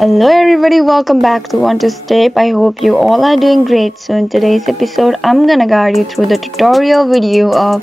Hello everybody, welcome back to One2Step. I hope you all are doing great. So in today's episode, I'm gonna guide you through the tutorial video of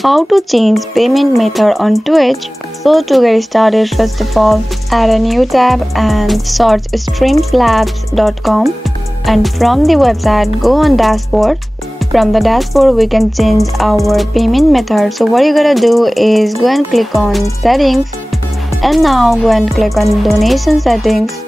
how to change payment method on Twitch. So to get started, first of all, add a new tab and search streamlabs.com and from the website, go on dashboard. From the dashboard, we can change our payment method. So what you gotta do is go and click on settings and now go and click on donation settings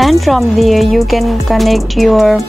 and from there you can connect your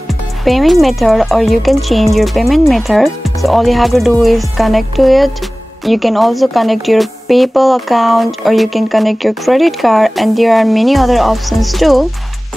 payment method or you can change your payment method. So all you have to do is connect to it. You can also connect your paypal account or you can connect your credit card. And there are many other options too.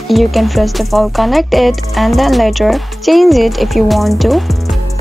You can first of all connect it and then later change it if you want to.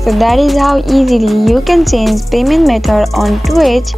So that is how easily you can change payment method on twitch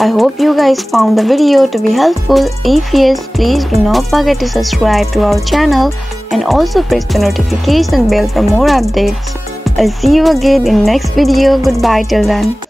I hope you guys found the video to be helpful. If yes, please do not forget to subscribe to our channel and also press the notification bell for more updates. I'll see you again in next video. Goodbye till then.